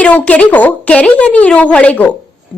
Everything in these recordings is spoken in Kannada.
ನೀರು ಕೆರೆಗೋ, ಕೆರೆಯ ನೀರು ಹೊಳೆಗೋ.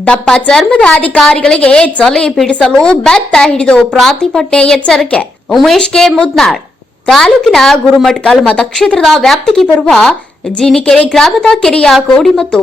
ದಪ್ಪ ಚರ್ಮದ ಅಧಿಕಾರಿಗಳಿಗೆ ಚಳಿ ಬಿಡಿಸಲು ಬೆತ್ತ ಹಿಡಿದು ಪ್ರತಿಭಟನೆ ಎಚ್ಚರಿಕೆ. ಉಮೇಶ್ ಕೆ ಮುದ್ನಾಳ್. ತಾಲೂಕಿನ ಗುರುಮಟ್ಕಲ್ ಮತಕ್ಷೇತ್ರದ ವ್ಯಾಪ್ತಿಗೆ ಬರುವ ಜೀನಿಕೆರೆ ಗ್ರಾಮದ ಕೆರೆಯ ಕೋಡಿ ಮತ್ತು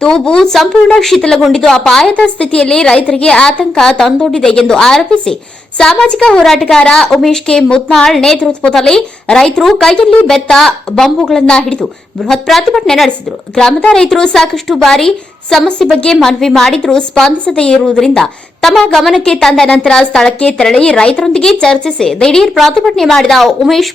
ತೂಬು ಸಂಪೂರ್ಣ ಶಿಥಿಲಗೊಂಡಿದ್ದು ಅಪಾಯದ ಸ್ಥಿತಿಯಲ್ಲಿ ರೈತರಿಗೆ ಆತಂಕ ತಂದೊಡ್ಡಿದೆ ಎಂದು ಆರೋಪಿಸಿ ಸಾಮಾಜಿಕ ಹೋರಾಟಗಾರ ಉಮೇಶ್ ಕೆ ಮುದ್ನಾಳ್ ನೇತೃತ್ವದಲ್ಲಿ ರೈತರು ಕೈಯಲ್ಲಿ ಬೆತ್ತ ಬಂಬುಗಳನ್ನು ಹಿಡಿದು ಬೃಹತ್ ಪ್ರತಿಭಟನೆ ನಡೆಸಿದರು. ಗ್ರಾಮದ ರೈತರು ಸಾಕಷ್ಟು ಬಾರಿ ಸಮಸ್ಯೆ ಬಗ್ಗೆ ಮನವಿ ಮಾಡಿದರೂ. ಸ್ಪಂದಿಸದೇ ಇರುವುದರಿಂದ ತಮ್ಮ ಗಮನಕ್ಕೆ ತಂದ ನಂತರ ಸ್ಥಳಕ್ಕೆ ತೆರಳಿ ರೈತರೊಂದಿಗೆ ಚರ್ಚಿಸಿ ದಿಢೀರ್ ಪ್ರತಿಭಟನೆ ಮಾಡಿದ ಉಮೇಶ್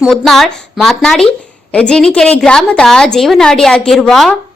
ಮುದ್ನಾಳ್ ಮಾತನಾಡಿ ಜೀನಿಕೆರೆ ಗ್ರಾಮದ ಜೀವನಾಡಿಯಾಗಿರುವ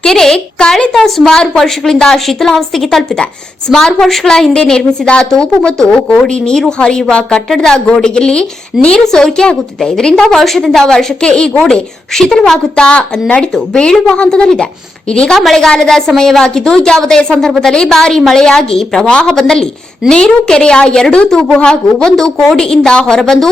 ಕೆರೆ ಕಳೆದ ಸುಮಾರು ವರ್ಷಗಳಿಂದ ಶಿಥಿಲಾವಸ್ಥೆಗೆ ತಲುಪಿದೆ. ಸುಮಾರು ವರ್ಷಗಳ ಹಿಂದೆ ನಿರ್ಮಿಸಿದ ತೋಪು ಮತ್ತು ಗೋಡಿ ನೀರು ಹರಿಯುವ ಕಟ್ಟಡದ ಗೋಡೆಯಲ್ಲಿ ನೀರು ಸೋರಿಕೆಯಾಗುತ್ತಿದೆ. ಇದರಿಂದ ವರ್ಷದಿಂದ ವರ್ಷಕ್ಕೆ ಈ ಗೋಡೆ ಶಿಥಿಲವಾಗುತ್ತಾ ನಡೆದು ಬೀಳುವ ಹಂತದಲ್ಲಿದೆ. ಇದೀಗ ಮಳೆಗಾಲದ ಸಮಯವಾಗಿದ್ದು, ಯಾವುದೇ ಸಂದರ್ಭದಲ್ಲಿ ಭಾರಿ ಮಳೆಯಾಗಿ ಪ್ರವಾಹ ಬಂದಲ್ಲಿ ನೀರು ಕೆರೆಯ ಎರಡೂ ತೂಪು ಹಾಗೂ ಒಂದು ಕೋಡಿಯಿಂದ ಹೊರಬಂದು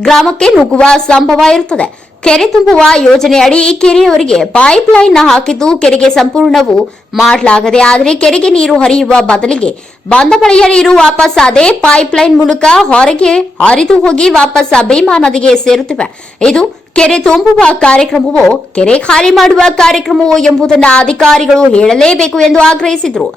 ಗ್ರಾಮಕ್ಕೆ ನುಗ್ಗುವ ಸಂಭವ ಇರುತ್ತದೆ. ಕೆರೆ ತುಂಬುವ ಯೋಜನೆಯಡಿ ಈ ಕೆರೆಯವರಿಗೆ ಪೈಪ್ ಲೈನ್ ಹಾಕಿದ್ದು ಕೆರೆಗೆ ಸಂಪೂರ್ಣವು ಮಾಡಲಾಗದೆ ಆದರೆ ಕೆರೆಗೆ ನೀರು ಹರಿಯುವ ಬದಲಿಗೆ ಬಂದ ಮಳೆಯ ನೀರು ವಾಪಸ್ ಅದೇ ಪೈಪ್ ಲೈನ್ ಮೂಲಕ ಹೊರಗೆ ಹರಿದು ಹೋಗಿ ವಾಪಸ್ ಭೀಮಾ ನದಿಗೆ ಸೇರುತ್ತಿವೆ. ಇದು ಕೆರೆ ತುಂಬುವ ಕಾರ್ಯಕ್ರಮವೋ, ಕೆರೆ ಖಾಲಿ ಮಾಡುವ ಕಾರ್ಯಕ್ರಮವೋ ಎಂಬುದನ್ನು ಅಧಿಕಾರಿಗಳು ಹೇಳಲೇಬೇಕು ಎಂದು ಆಗ್ರಹಿಸಿದರು.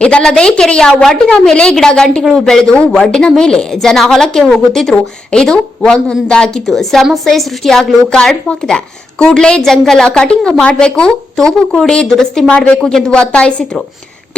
ಇದಲ್ಲದೆ ಕೆರೆಯ ಒಡ್ಡಿನ ಮೇಲೆ ಗಿಡ ಗಂಟೆಗಳು ಬೆಳೆದು ಒಡ್ಡಿನ ಮೇಲೆ ಜನ ಹೊಲಕ್ಕೆ ಹೋಗುತ್ತಿದ್ರು. ಇದು ಒಂದೊಂದಾಗಿದ್ದು ಸಮಸ್ಯೆ ಸೃಷ್ಟಿಯಾಗಲು ಕಾರಣವಾಗಿದೆ. ಕೂಡಲೇ ಜಂಗಲ ಕಟಿಂಗ್ ಮಾಡಬೇಕು ತೂಬು ಕೂಡಿ ದುರಸ್ತಿ ಮಾಡಬೇಕು ಎಂದು ಒತ್ತಾಯಿಸಿದ್ರು.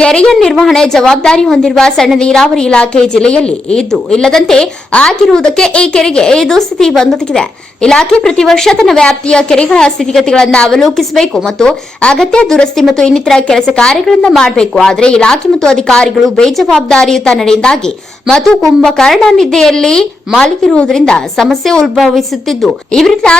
ಕೆರೆಯ ನಿರ್ವಹಣೆ ಜವಾಬ್ದಾರಿ ಹೊಂದಿರುವ ಸಣ್ಣ ನೀರಾವರಿ ಇಲಾಖೆ ಜಿಲ್ಲೆಯಲ್ಲಿ ಇದ್ದು ಇಲ್ಲದಂತೆ ಆಗಿರುವುದಕ್ಕೆ ಈ ಕೆರೆಗೆ ಈ ದುಸ್ಥಿತಿ ಬಂದೊದಗಿದೆ. ಇಲಾಖೆ ಪ್ರತಿ ವರ್ಷ ತನ್ನ ವ್ಯಾಪ್ತಿಯ ಕೆರೆಗಳ ಸ್ಥಿತಿಗತಿಗಳನ್ನು ಅವಲೋಕಿಸಬೇಕು ಮತ್ತು ಅಗತ್ಯ ದುರಸ್ತಿ ಮತ್ತು ಇನ್ನಿತರ ಕೆಲಸ ಕಾರ್ಯಗಳನ್ನು ಮಾಡಬೇಕು. ಆದರೆ ಇಲಾಖೆ ಮತ್ತು ಅಧಿಕಾರಿಗಳು ಬೇಜವಾಬ್ದಾರಿಯುತ ನಡೆಯಿಂದಾಗಿ ಮತ್ತು ಕುಂಭಕರ್ಣ ನಿದ್ದೆಯಲ್ಲಿ ಮಾಲಿಕಿರುವುದರಿಂದ ಸಮಸ್ಯೆ ಉದ್ಭವಿಸುತ್ತಿದ್ದು ಇವರಿಂದ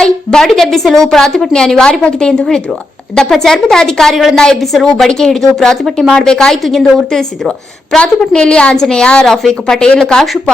ಬಡಿದೆಬ್ಬಿಸಲು ಪ್ರತಿಭಟನೆ ಅನಿವಾರ್ಯವಾಗಿದೆ ಎಂದು ಹೇಳಿದರು. ದಪ್ಪ ಚರ್ಮದ ಅಧಿಕಾರಿಗಳನ್ನ ಎಬ್ಬಿಸಲು ಬಡಿಕೆ ಹಿಡಿದು ಪ್ರತಿಭಟನೆ ಮಾಡಬೇಕಾಯಿತು ಎಂದು ಅವರು ತಿಳಿಸಿದರು. ಪ್ರತಿಭಟನೆಯಲ್ಲಿ ಆಂಜನೇಯ, ರಫೀಕ್ ಪಟೇಲ್ ಕಾಶುಪ್ಪ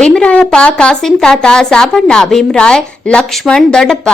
ವಿಮರಾಯಪ್ಪ ಕಾಸಿಂ ತಾತ, ಸಾಬಣ್ಣ, ಭೀಮರಾಯ್, ಲಕ್ಷ್ಮಣ್, ದೊಡ್ಡಪ್ಪ,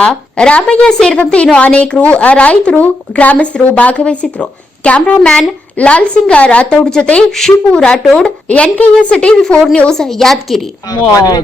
ರಾಮಯ್ಯ ಸೇರಿದಂತೆ ಇನ್ನು ಅನೇಕರು, ರೈತರು, ಗ್ರಾಮಸ್ಥರು ಭಾಗವಹಿಸಿದ್ರು ಕ್ಯಾಮರಾಮ್ಯಾನ್ ಲಾಲ್ ಸಿಂಗ್ ರಾಥೋಡ್ ಜೊತೆ Shivu Rathod NKS TV four news Yadgir.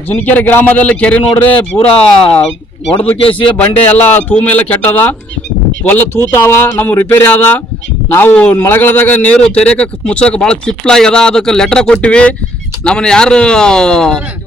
Junakere ಗ್ರಾಮದಲ್ಲಿ ಕೆರೆ ನೋಡ್ರಿ ಪೂರಾ ಒಡೆದು ಕೇಸಿ, ಬಂಡೆ ಎಲ್ಲ ತೂಮೆಲ್ಲ ಕೆಟ್ಟದ. ಹೊಲ ತೂತಾವ, ನಮ್ಮ ರಿಪೇರಿ ಅದ ನಾವು ಮಳೆಗಾಲದಾಗ ನೀರು ತೆರೆಯಕ್ಕೆ ಮುಚ್ಚೋಕೆ ಭಾಳ ತಿಪ್ಪಲಾಗ್ಯದ ಅದಕ್ಕೆ ಲೆಟ್ರ್ ಕೊಟ್ಟಿವಿ. ನಮ್ಮನ್ನ ಯಾರು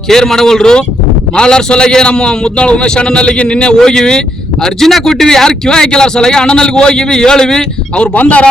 ಕೇರ್ ಮಾಡವಲ್ರು. ಮಾಡಲಾರ ಸಲಗೆ ನಮ್ಮ ಮುದ್ನಾಳ್ ಉಮೇಶ್ ಅಣ್ಣನಲ್ಲಿಗೆ ನಿನ್ನೆ ಹೋಗಿವಿ. ಅರ್ಜಿನ ಕೊಟ್ಟಿವಿ. ಯಾರು ಕಿವ ಹಾಕಿಲ್ಲ ಸಲಗೆ. ಅಣ್ಣನಲ್ಲಿಗೆ ಹೋಗಿವಿ, ಹೇಳಿವಿ. ಅವ್ರು ಬಂದಾರ.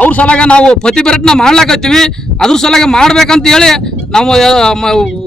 ಅವ್ರ ಸಲಾಗ ನಾವು ಪ್ರತಿಭಟನೆ ಮಾಡ್ಲಾಕತ್ತೀವಿ. ಅದ್ರ ಸಲಾಗ ಮಾಡ್ಬೇಕಂತ ಹೇಳಿ ನಾವು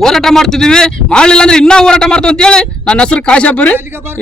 ಹೋರಾಟ ಮಾಡ್ತಿದ್ದೀವಿ. ಮಾಡಲಿಲ್ಲ ಅಂದ್ರೆ ಇನ್ನೂ ಹೋರಾಟ ಮಾಡ್ತೀವಿ ಅಂತ ಹೇಳಿ ನನ್ನ ಹೆಸರು ರೀ.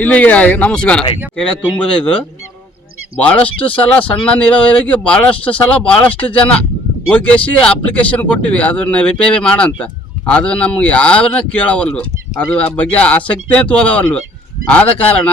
ಇಲ್ಲಿಗೆ ನಮಸ್ಕಾರ. ಕೆರೆ ತುಂಬಿದೆ ಇದು. ಭಾಳಷ್ಟು ಸಲ ಸಣ್ಣ ನೀರಾವರಿಗೆ ಭಾಳಷ್ಟು ಸಲ ಭಾಳಷ್ಟು ಜನ ಹೋಗೇಸಿ ಅಪ್ಲಿಕೇಶನ್ ಕೊಟ್ಟಿವಿ. ಅದನ್ನ ರಿಪೇರಿ ಮಾಡಂತ. ಅದು ನಮ್ಗೆ ಯಾರನ್ನ ಕೇಳವಲ್ವು ಅದು ಆ ಬಗ್ಗೆ ಆಸಕ್ತಿಯೇ ತೋರವಲ್ವು ಆದ ಕಾರಣ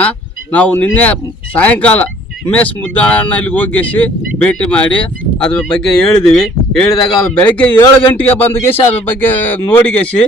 ನಾವು ನಿನ್ನೆ ಸಾಯಂಕಾಲ ಉಮೇಶ್ ಮುದ್ದಾಳನ್ನ ಇಲ್ಲಿಗೆ ಹೋಗಿಸಿ ಭೇಟಿ ಮಾಡಿ ಅದ್ರ ಬಗ್ಗೆ ಹೇಳಿದ್ದೀವಿ ಹೇಳಿದಾಗ ಅವ್ರು ಬೆಳಗ್ಗೆ ಏಳು ಗಂಟೆಗೆ ಬಂದ್ಗೇಸಿ ಅದ್ರ ಬಗ್ಗೆ ನೋಡಿಗೇಸಿ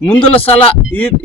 ಮುಂದಿನ ಸಲ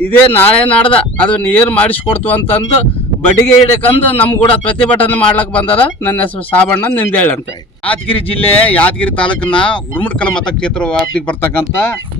ಇದೇ ನಾಳೆ ನಾಡ್ದ ಅದನ್ನ ಏನು ಮಾಡಿಸ್ಕೊಡ್ತು ಅಂತಂದು ಬಡಿಗೆ ಹಿಡಕಂದು ನಮ್ ಕೂಡ ಪ್ರತಿಭಟನೆ ಮಾಡ್ಲಕ್ ಬಂದಾರ. ನನ್ನ ಹೆಸರು ಸಾಬಣ್ಣ ನಿಂದೇಳ್ ಅಂತ ಯಾದಗಿರಿ ಜಿಲ್ಲೆ ಯಾದಗಿರಿ ತಾಲೂಕಿನ ಗುರುಮಟ್ಕಲ ಮತಕ್ಷೇತ್ರ ವ್ಯಾಪ್ತಿಗೆ ಬರ್ತಕ್ಕಂಥ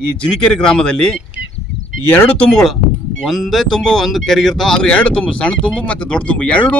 ಈ ಜಿನಿಕೆರೆ ಗ್ರಾಮದಲ್ಲಿ ಎರಡು ತುಂಬುಗಳು, ಒಂದೇ ತುಂಬು, ಒಂದು ಕೆರೆಗಿರ್ತಾವ ಆದ್ರೆ ಎರಡು ತುಂಬು, ಸಣ್ಣ ತುಂಬು ಮತ್ತು ದೊಡ್ಡ ತುಂಬು. ಎರಡು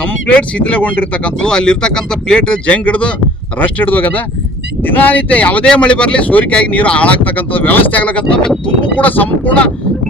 ಸಂಪ್ಲೇಟ್ ಶಿಥಿಲಗೊಂಡಿರ್ತಕ್ಕಂಥದ್ದು. ಅಲ್ಲಿರ್ತಕ್ಕಂಥ ಪ್ಲೇಟ್ ಜಂಗ್ ಹಿಡಿದು ರಸ್ಟ್ ಹಿಡಿದು ಹೋಗ್ಯದ. ದಿನನಿತ್ಯ ಯಾವುದೇ ಮಳೆ ಬರಲಿ ಸೋರಿಕೆಯಾಗಿ ನೀರು ಹಾಳಾಗ್ತಕ್ಕಂಥದ್ದು, ವ್ಯವಸ್ಥೆ ಆಗ್ಲಕತ್ತದ ಮತ್ತು ತುಂಬು ಕೂಡ ಸಂಪೂರ್ಣ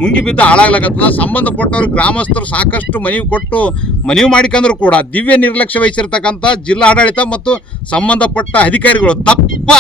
ಮುಂಗಿ ಬಿದ್ದು ಹಾಳಾಗ್ಲಕತ್ತದ. ಸಂಬಂಧಪಟ್ಟವ್ರು, ಗ್ರಾಮಸ್ಥರು ಸಾಕಷ್ಟು ಮನವಿ ಕೊಟ್ಟು ಮನವಿ ಮಾಡಿಕೊಂಡ್ರು ಕೂಡ ದಿವ್ಯ ನಿರ್ಲಕ್ಷ್ಯ ವಹಿಸಿರ್ತಕ್ಕಂಥ ಜಿಲ್ಲಾ ಆಡಳಿತ ಮತ್ತು ಸಂಬಂಧಪಟ್ಟ ಅಧಿಕಾರಿಗಳು ತಪ್ಪ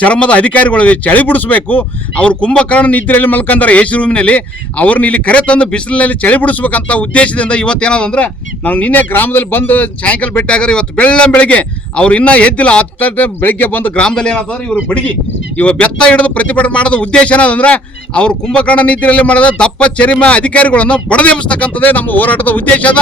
ಚರ್ಮದ ಅಧಿಕಾರಿಗಳು ಚಳಿ ಬಿಡಿಸ್ಬೇಕು. ಅವರು ಕುಂಭಕರ್ಣ ನಿದ್ರೆಯಲ್ಲಿ ಮಲ್ಕಂದ್ರೆ ಎ ಸಿ ರೂಮಿನಲ್ಲಿ. ಅವ್ರನ್ನ ಇಲ್ಲಿ ಕರೆ ತಂದು ಬಿಸಿಲಿನಲ್ಲಿ ಚಳಿ ಬಿಡಿಸ್ಬೇಕಂತ ಉದ್ದೇಶದಿಂದ ಇವತ್ತೇನದಂದ್ರೆ, ನಾವು ನಿನ್ನೆ ಗ್ರಾಮದಲ್ಲಿ ಬಂದು ಸಾಯಂಕಾಲ ಭೇಟಿ ಆಗಾರೆ ಇವತ್ತು ಬೆಳ್ಳ ಬೆಳಿಗ್ಗೆ ಅವ್ರು ಇನ್ನೂ ಎದ್ದಿಲ್ಲ ಹತ್ತ ಬೆಳಿಗ್ಗೆ ಬಂದು ಗ್ರಾಮದಲ್ಲಿ ಏನಾದ್ರೆ ಇವರು ಬಡಗಿ. ಇವ ಬೆತ್ತ ಹಿಡಿದು ಪ್ರತಿಭಟನೆ ಮಾಡೋದು ಉದ್ದೇಶ ಏನಂದ್ರೆ ಅವ್ರು ಕುಂಭಕರ್ಣ ನೀತಿಯಲ್ಲಿ ಮಾಡಿದ ದಪ್ಪ ಚರಿಮ ಅಧಿಕಾರಿಗಳನ್ನು ಬಡದೆಬ್ಸ್ತಕ್ಕಂಥದ್ದೇ ನಮ್ಮ ಹೋರಾಟದ ಉದ್ದೇಶದ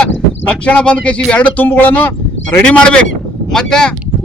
ತಕ್ಷಣ ಬಂದ ಕೇಸಿ ಎರಡು ತುಂಬುಗಳನ್ನು ರೆಡಿ ಮಾಡಬೇಕು. ಮತ್ತೆ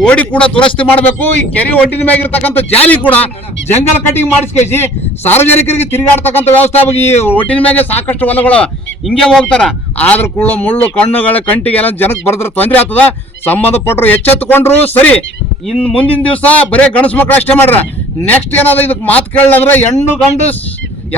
ಓಡಿ ಕೂಡ ದುರಸ್ತಿ ಮಾಡಬೇಕು, ಈ ಕೆರೆ ಒಡ್ಡಿನ ಮ್ಯಾಗಿರ್ತಕ್ಕಂಥ ಜಾಲಿ ಕೂಡ ಜಂಗಲ್ ಕಟಿಂಗ್ ಮಾಡಿಸ್ಕೇಸಿ ಸಾರ್ವಜನಿಕರಿಗೆ ತಿರುಗಾಡ್ತಕ್ಕಂಥ ವ್ಯವಸ್ಥೆ ಆಗಿ ಈ ಒಡ್ಡಿನ ಮ್ಯಾಗೆ ಸಾಕಷ್ಟು ಹೊಲಗಳು ಹಿಂಗೆ ಹೋಗ್ತಾರ. ಆದ್ರೂ ಕೂಡ ಮುಳ್ಳು, ಕಣ್ಣುಗಳ ಕಂಟಿಗೆ ಎಲ್ಲ ಜನಕ್ಕೆ ಬರೆದ್ರೆ ತೊಂದರೆ ಆಗ್ತದ. ಸಂಬಂಧಪಟ್ಟರು ಎಚ್ಚೆತ್ತುಕೊಂಡ್ರು ಸರಿ. ಇನ್ ಮುಂದಿನ ದಿವಸ ಬರೇ ಗಣಸ್ ಮಕ್ಕಳು ಅಷ್ಟೇ ಮಾಡ್ರ. ನೆಕ್ಸ್ಟ್ ಏನಾದ್ರು ಇದಕ್ಕೆ ಮಾತು ಕೇಳಂದ್ರೆ ಹೆಣ್ಣು ಗಂಡು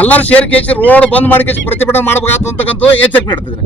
ಎಲ್ಲರೂ ಸೇರ್ಕೇಸಿ ರೋಡ್ ಬಂದ್ ಮಾಡಿ ಕೇಸಿ ಪ್ರತಿಭಟನೆ ಮಾಡ್ಬೇಕಾಗ್ತಕ್ಕಂಥ ಎಚ್ಚರಿಕೆ ನೀಡ್ತಿದ್ರೆ